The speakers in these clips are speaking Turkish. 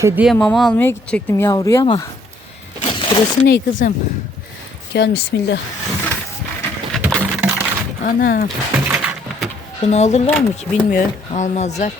Kediye mama almaya gidecektim yavruya ama. Burası ne kızım? Gel bismillah. Ana. Bunu alırlar mı ki bilmiyorum. Almazlar.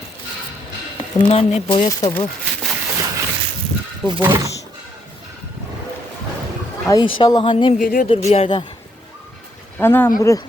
Bunlar ne? Boya kabı. Bu boş. Ay inşallah annem geliyordur bir yerden. Anam burası.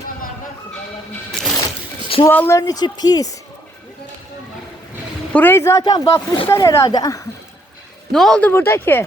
Çuvalların içi pis. Burayı zaten bakmışlar herhalde. Ne oldu burada ki?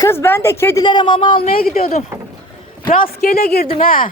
Kız ben de kedilere mama almaya gidiyordum. Rastgele girdim he.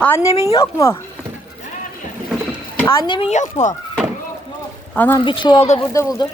Annemin yok mu? Annemin yok mu? Anam bir çuvalda burada buldum.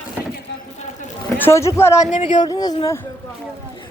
Çocuklar annemi gördünüz mü?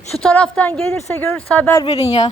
Şu taraftan gelirse görürse haber verin ya.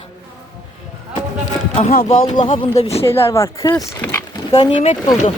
Aha vallahi bunda bir şeyler var. Kız ganimet buldum.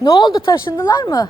Ne oldu taşındılar mı?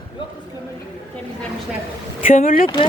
Kömürlük mü?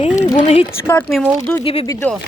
İyi bunu hiç çıkartmayayım. Olduğu gibi bidon.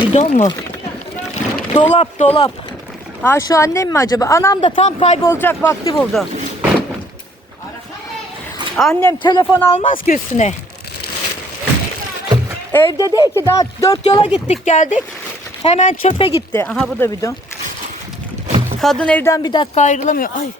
Bidon mu? Dolap dolap. Ha şu annem mi acaba? Anam da tam kaybolacak vakti buldu. Annem telefon almaz ki üstüne. Evde değil ki daha dört yola gittik geldik. Hemen çöpe gitti. Aha bu da bidon. Kadın evden bir dakika ayrılamıyor. Ay.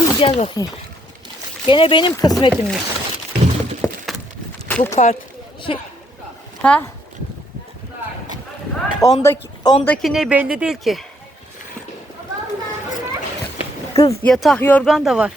Bir gel bakayım. Gene benim kısmetimmiş. Bu kart. Şu, ha? Ondaki, ondaki ne belli değil ki. Kız yatak yorgan da var.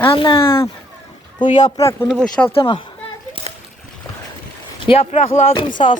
Anam. Bu yaprak bunu boşaltamam. Yaprak lazım sağ.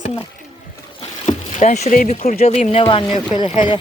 Ben şurayı bir kurcalayayım ne var ne yok öyle hele.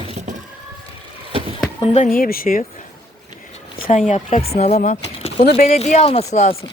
Bunda niye bir şey yok? Sen yapraksın alamam. Bunu belediye alması lazım.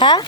Ha?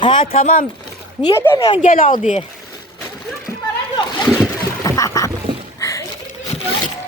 Ha tamam. Niye demiyorsun gel al diye?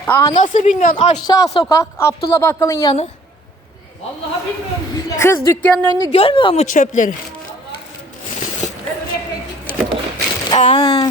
Aa nasıl bilmiyorsun? Aşağı sokak, Abdullah Bakkal'ın yanı. Vallahi bilmiyorum. Kız dükkanın önünü görmüyor mu çöpleri? Aa,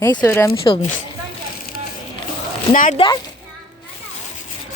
neyse öğrenmiş işte. Nereden?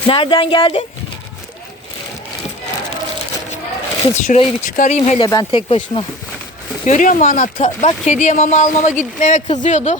Nereden geldin? Kız şurayı bir çıkarayım hele ben tek başıma. Görüyor musun ana? Bak kediye mama almama gitmeme kızıyordu.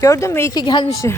Gördün mü? İyi ki gelmişim.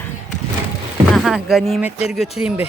Aha ganimetleri götüreyim bir.